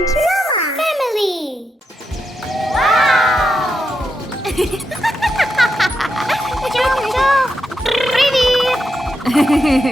Family. Вау! Чух-чух! Привіт!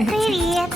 Привіт!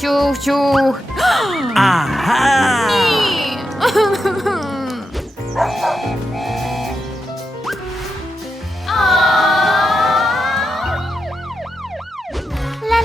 Чух-чух. Ага.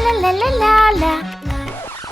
Ла-ла-ла-ла-ла-ла.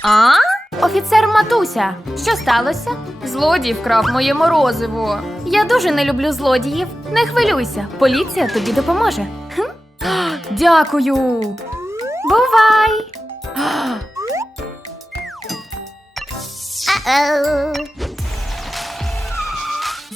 А? Офіцер Матуся, що сталося? Злодій вкрав моє морозиво. Я дуже не люблю злодіїв. Не хвилюйся, поліція тобі допоможе. Хм? Дякую. Бувай.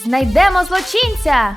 Знайдемо злочинця.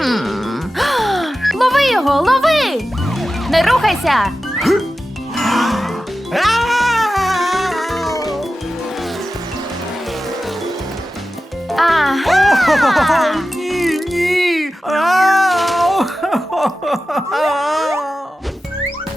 Хм. Лови його, лови! Не рухайся! Ага. Ні, ні. Ау.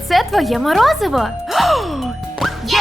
Це твоє морозиво. Є!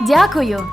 Дякую.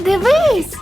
Дивись.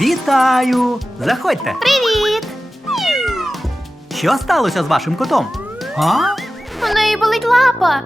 Вітаю! Заходьте. Привіт! Що сталося з вашим котом? А? У неї болить лапа.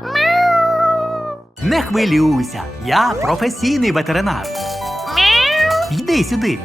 Не хвилюйся, я професійний ветеринар. Мяу! Йди сюди.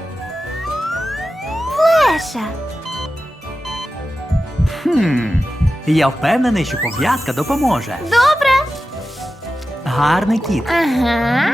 Леша! Хм. Я впевнений, що пов'язка допоможе. Добре! Гарний кіт. Ага.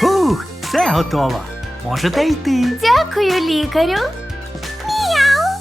Фух, все готово. Можете йти. Дякую, лікарю. Мяу!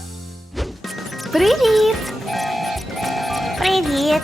Привіт. Привіт!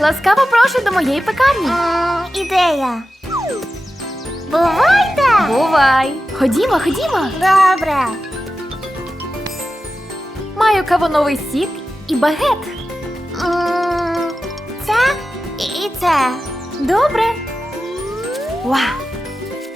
Ласкаво прошу до моєї пекарні. М, ідея. Бувайте! Бувай. Ходімо, ходімо. Добре. Маю кавуновий сік і багет. М, це. Добре. Ва.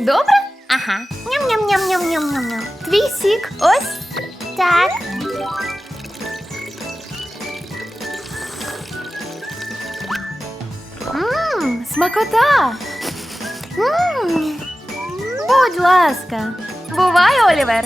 Добре? Ага. Ням-ням-ням-ням-ням-ням. Твій сік. Ось. Так. Мм, смакота. М, Будь ласка. Бувай, Олівер.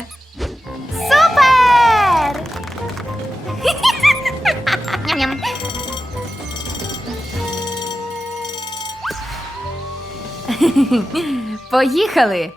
Супер! Ням-ням. Поїхали.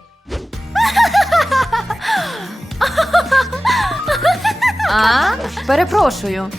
А? Перепрошую.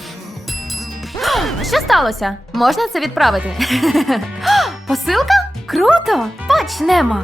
Що сталося? Можна це відправити? Посилка? Круто! Почнемо.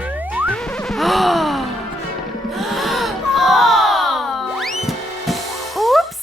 Упс!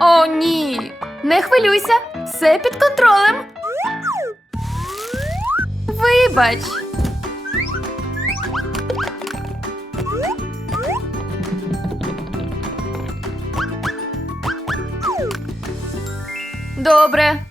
О, ні! Не хвилюйся! Все під контролем. Вибач. Добре.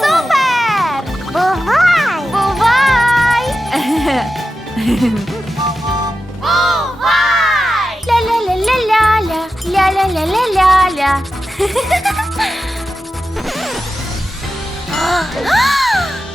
Супер! Бувай! Бувай! Бувай! Ля-ля-ля-ля-ля-ля, ля-ля-ля-ля-ля-ля.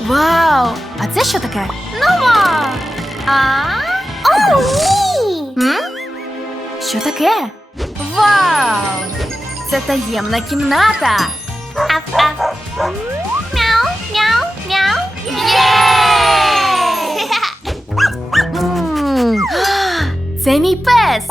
Вау! А це що таке? Нова! А? О, ні! М? Що таке? Вау! Це таємна кімната. Аф-аф. Мяу, мяу, мяу. М. Це мій пес.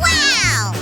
Вау!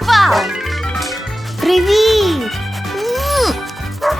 Вау! Привіт!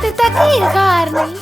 Ти такий гарний.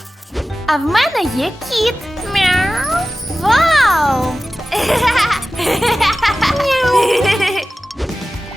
А в мене є кіт. Мяу. Вау!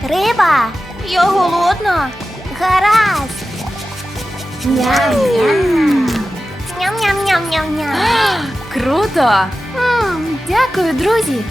Риба. Я голодна. Гаразд. Ням-ням. Ням-ням-ням-ням. Круто! Дякую, друзі.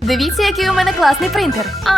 Дивіться, який у мене класний принтер. А?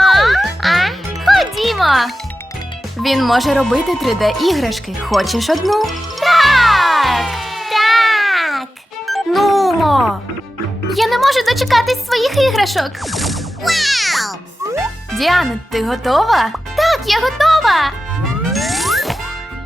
А? Ходімо. Він може робити 3D-іграшки. Хочеш одну? Так! Так! Нумо! Я не можу дочекатись своїх іграшок. Вау! Діана, ти готова? Так, я готова!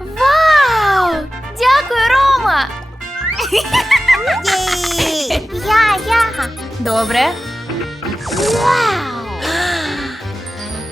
Вау! Дякую, Рома! Я, я! Добре. Вау!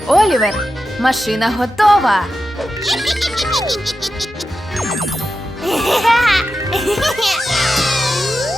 Олівер, машина готова.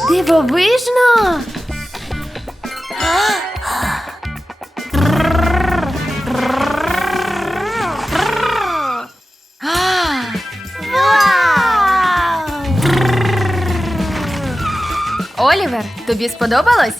Дивовижно! Олівер, тобі сподобалось?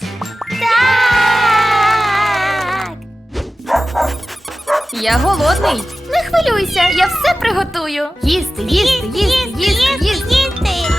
Я голодний. Не хвилюйся, я все приготую. Їсти, їсти, їсти, їсти, їсти. їсти!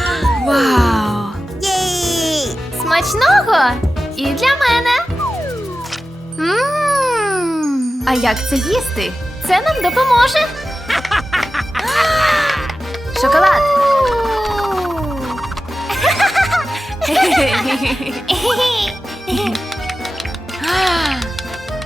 Вау! Єй! Смачного! І для мене. Мм. А як це їсти? Це нам допоможе. Шоколад.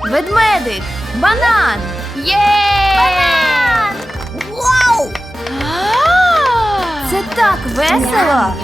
Ведмедик. Банан. Є! Вау! Це так весело.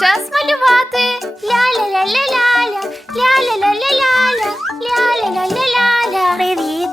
Час малювати. Ля-ля-ля-ля-ля-ля, ля-ля-ля-ля-ля-ля, ля-ля-ля-ля-ля. Привіт!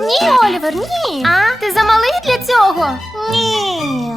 Ні, Олівер, ні. А? Ти замалий для цього. Ні.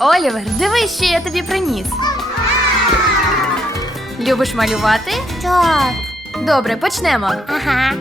Олівер, дивись, що я тобі приніс. Любиш малювати? Так. Добре, почнемо. Ага.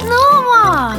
Нумо!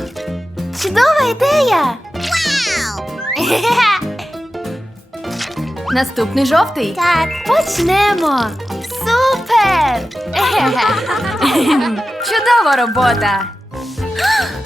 Чудова ідея! Вау! Наступний жовтий. Так. Почнемо! Супер! Чудова робота!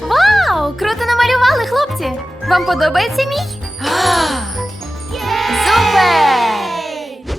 Вау! Круто намалювали, хлопці! Вам подобається мій? Супер!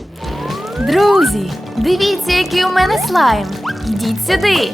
Друзі, дивіться, який у мене слайм. Йдіть сюди.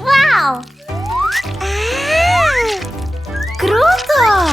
Вау! Круто!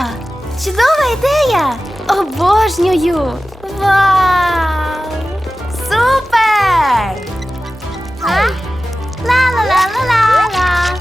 Чудова ідея! Обожнюю! Вау! Супер! Ла-ла-ла-ла-ла-ла.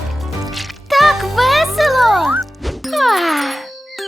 Так весело!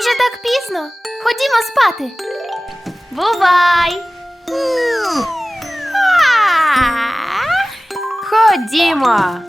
Вже так пізно. Ходімо спати. Бувай! Ходімо.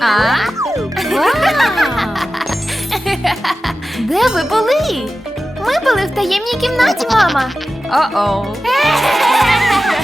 А! Де ви були? Ми були в таємній кімнаті, мама. О-оу.